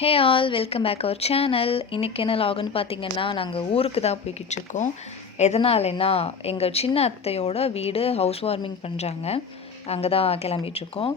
Hey all welcome back our channel இன்றைக்கி என்ன லாகுன்னு பார்த்தீங்கன்னா நாங்கள் ஊருக்கு தான் போய்கிட்டு இருக்கோம் எதனாலனா எங்கள் சின்ன அத்தையோட வீடு ஹவுஸ் வார்மிங் பண்ணுறாங்க அங்கே தான் கிளம்பிகிட்ருக்கோம்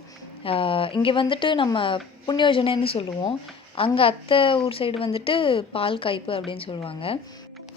இங்கே வந்துட்டு நம்ம புண்ணியோஜனைன்னு சொல்லுவோம். அங்கே அத்தை ஊர் சைடு வந்துட்டு பால் காய்ப்பு அப்படின்னு சொல்லுவாங்க.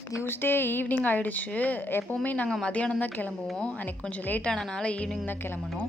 டியூஸ்டே ஈவினிங் ஆகிடுச்சு எப்போவுமே நாங்கள் மதியானம் தான் கிளம்புவோம். அன்றைக்கி கொஞ்சம் லேட் ஆனனால ஈவினிங் தான் கிளம்பணும்.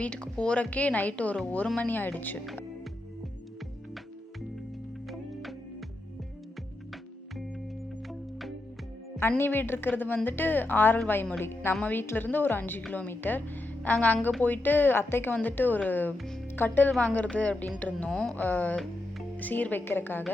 வீட்டுக்கு போகிறக்கே நைட்டு ஒரு ஒரு மணி ஆகிடுச்சு அண்ணி வீடு இருக்கிறது வந்துட்டு ஆரல் வாய்மொழி. நம்ம வீட்டிலேருந்து ஒரு அஞ்சு கிலோமீட்டர். நாங்கள் அங்கே போயிட்டு அத்தைக்கு வந்துட்டு ஒரு கட்டில் வாங்குறது அப்படின்ட்டு இருந்தோம். சீர் வைக்கிறதுக்காக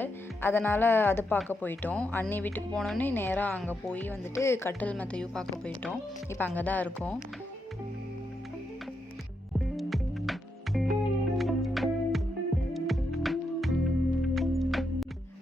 அதனால் அது பார்க்க போயிட்டோம். அண்ணி வீட்டுக்கு போனோன்னே நேராக அங்கே போய் வந்துட்டு கட்டில் மெத்தையும் பார்க்க போயிட்டோம். இப்போ அங்கே தான் இருக்கோம்.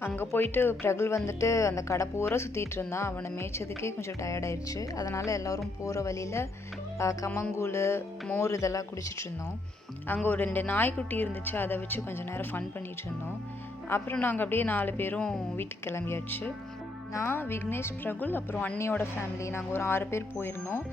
அங்கே போயிட்டு பிரகுல் வந்துட்டு அந்த கடை பூரா சுற்றிட்டு இருந்தான் அவனை மேய்ச்சதுக்கே கொஞ்சம் tired அதனால் எல்லோரும் போகிற வழியில் கம்மங்கூழ் மோர் இதெல்லாம் குடிச்சிட்டு இருந்தோம். அங்கே ஒரு ரெண்டு நாய்க்குட்டி இருந்துச்சு. அதை வச்சு கொஞ்சம் நேரம் ஃபன் பண்ணிகிட்டு இருந்தோம். அப்புறம் நாங்கள் அப்படியே நாலு பேரும் வீட்டுக்கு கிளம்பியாச்சு. நான் விக்னேஷ் பிரகுல் அப்புறம் அண்ணியோட ஃபேமிலி நாங்கள் ஒரு ஆறு பேர் போயிருந்தோம்.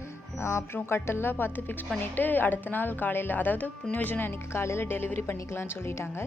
அப்புறம் கட்டெல்லாம் பார்த்து ஃபிக்ஸ் பண்ணிவிட்டு அடுத்த நாள் காலையில் அதாவது புண்ணியோஜனை அன்றைக்கி காலையில் டெலிவரி பண்ணிக்கலாம்னு சொல்லிட்டாங்க.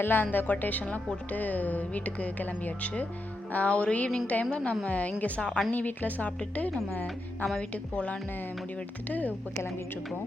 எல்லாம் அந்த கொட்டேஷன்லாம் போட்டுட்டு வீட்டுக்கு கிளம்பியாச்சு. ஒரு ஈவினிங் டைமில் நம்ம இங்கே சா அண்ணி வீட்டில் சாப்பிட்டுட்டு நம்ம நம்ம வீட்டுக்கு போகலான்னு முடிவெடுத்துட்டு இப்போ கிளம்பிட்டுருக்கோம்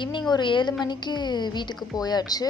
ஈவினிங் ஒரு ஏழு மணிக்கு வீட்டுக்கு போயாச்சு.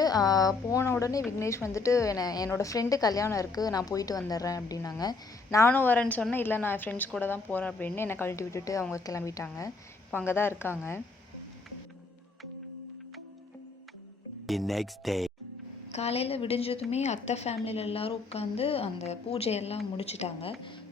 போன உடனே விக்னேஷ் வந்துட்டு என்ன என்னோடய ஃப்ரெண்டு கல்யாணம் இருக்குது நான் போயிட்டு வந்துடுறேன் அப்படின்னாங்க. நானும் வரேன்னு சொன்னேன் இல்லை நான் ஃப்ரெண்ட்ஸ் கூட தான் போகிறேன் அப்படின்னு என்னை கழட்டி விட்டுட்டு அவங்க கிளம்பிட்டாங்க. இப்போ அங்கே தான் இருக்காங்க. The next day. காலையில் விடிஞ்சதுமே அத்தை ஃபேமிலியில் எல்லாரும் உட்காந்து அந்த பூஜையெல்லாம் முடிச்சிட்டாங்க.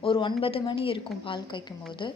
ஒரு ஒன்பது மணி இருக்கும் பால் காய்க்கும் போது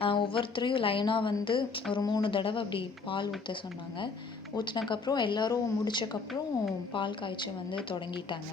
ஒவ்வொருத்தரையும் லைனாக வந்து ஒரு மூணு தடவை அப்படி பால் ஊற்ற சொன்னாங்க. ஊற்றினக்கப்புறம் எல்லோரும் முடிச்சக்கப்புறம் பால் காய்ச்ச வந்து தொடங்கிட்டாங்க.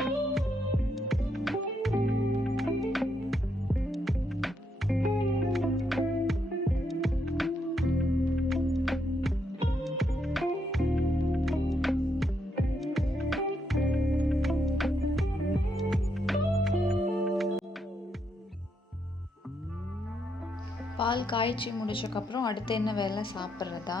பால் காய்ச்சி முடிச்சக்கப்புறம் அடுத்து என்ன வேலை? சாப்பிட்றதா?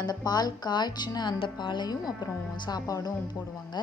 அந்த பால் காய்ச்சின அந்த பாலையும் அப்புறம் சாப்பாடும் போடுவாங்க.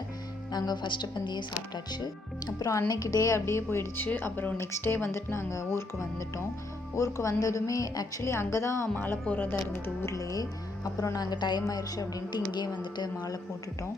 நாங்கள் ஃபஸ்ட்டு பந்தியே சாப்பிட்டாச்சு. அப்புறம் அன்னைக்கு டே அப்படியே போயிடுச்சு. அப்புறம் நெக்ஸ்ட் டே வந்துட்டு நாங்கள் ஊருக்கு வந்துட்டோம். ஊருக்கு வந்ததுமே ஆக்சுவலி அங்கே தான் மாலை போடுறதா இருந்தது ஊர்லேயே. அப்புறம் நாங்கள் டைம் ஆயிடுச்சு அப்படின்ட்டு இங்கேயே வந்துட்டு மாலை போட்டுட்டோம்.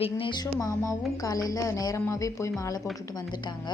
விக்னேஷும் மாமாவும் காலையில் நேரமாகவே போய் மாலை போட்டுட்டு வந்துட்டாங்க.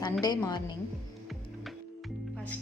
சண்டே மார்னிங்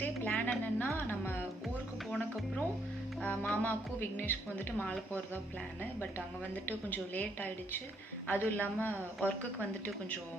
டே பிளான் என்னென்னா நம்ம ஊருக்கு போனக்கப்புறம் மாமாவுக்கும் விக்னேஷ்க்கும் வந்துட்டு மாலை போகிறதா பிளானு பட் அங்கே வந்துட்டு கொஞ்சம் லேட் ஆகிடுச்சு அதுவும் இல்லாமல் ஒர்க்குக்கு வந்துட்டு கொஞ்சம்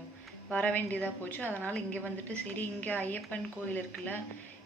வர வேண்டியதாக போச்சு. அதனால் இங்கே வந்துட்டு சரி இங்கே ஐயப்பன் கோயில் இருக்குல்ல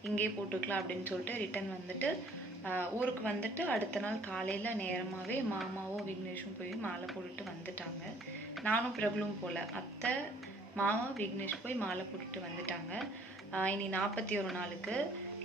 இங்கே போட்டுக்கலாம் அப்படின்னு சொல்லிட்டு ரிட்டன் வந்துட்டு ஊருக்கு வந்துட்டு அடுத்த நாள் காலையில் நேரமாகவே மாமாவும் விக்னேஷும் போய் மாலை போட்டுட்டு வந்துட்டாங்க. நானும் பிரபலும் போல. அத்தை மாமா விக்னேஷ் போய் மாலை போட்டுட்டு வந்துட்டாங்க. இனி நாற்பத்தி ஒரு நாளுக்கு.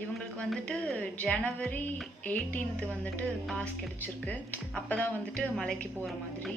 இவங்களுக்கு வந்துட்டு ஜனவரி 18th வந்துட்டு பாஸ் கிடச்சிருக்கு. அப்போ தான் வந்துட்டு மலைக்கு போகிற மாதிரி.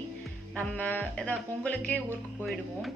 நம்ம ஏதாவது பொங்கலுக்கே ஊருக்கு போயிடுவோம்.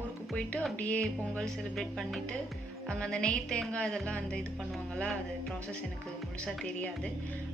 ஊருக்கு போயிட்டு அப்படியே பொங்கல் செலிப்ரேட் பண்ணிவிட்டு அங்கே அந்த நெய் தேங்காய் இதெல்லாம் அந்த இது பண்ணுவாங்கள்ல அது ப்ராசஸ் எனக்கு முழுசாக தெரியாது.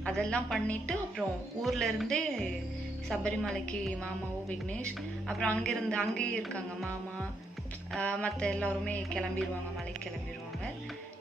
அதெல்லாம் பண்ணிவிட்டு அப்புறம் ஊர்லேருந்தே சபரிமலைக்கு மாமாவும் விக்னேஷ் அப்புறம் அங்கேருந்து அங்கேயே இருக்காங்க மாமா மற்ற எல்லாருமே கிளம்பிடுவாங்க மலைக்கு கிளம்பிடுவாங்க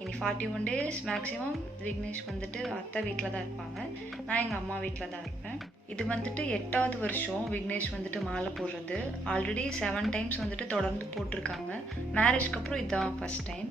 இனி forty one days maximum Vignesh வந்துட்டு அத்தை வீட்டில் தான் இருப்பாங்க. நான் எங்கள் அம்மா வீட்டில் தான் இருப்பேன். இது வந்துட்டு எட்டாவது வருஷம் விக்னேஷ் வந்துட்டு மாலை போடுறது. ஆல்ரெடி செவன் டைம்ஸ் வந்துட்டு தொடர்ந்து போட்டிருக்காங்க. மேரேஜ்க்கு அப்புறம் இதுதான் ஃபஸ்ட் டைம்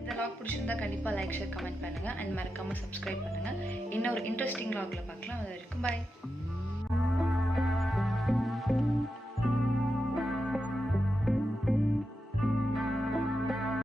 இந்த லாக் பிடிச்சிருந்தா கண்டிப்பாக லைக் ஷேர் கமெண்ட் பண்ணுங்கள் அண்ட் மறக்காமல் சப்ஸ்கிரைப் பண்ணுங்கள் இன்னொரு இன்ட்ரெஸ்டிங் லாகில் பார்க்கலாம். அது வரைக்கும் பாய்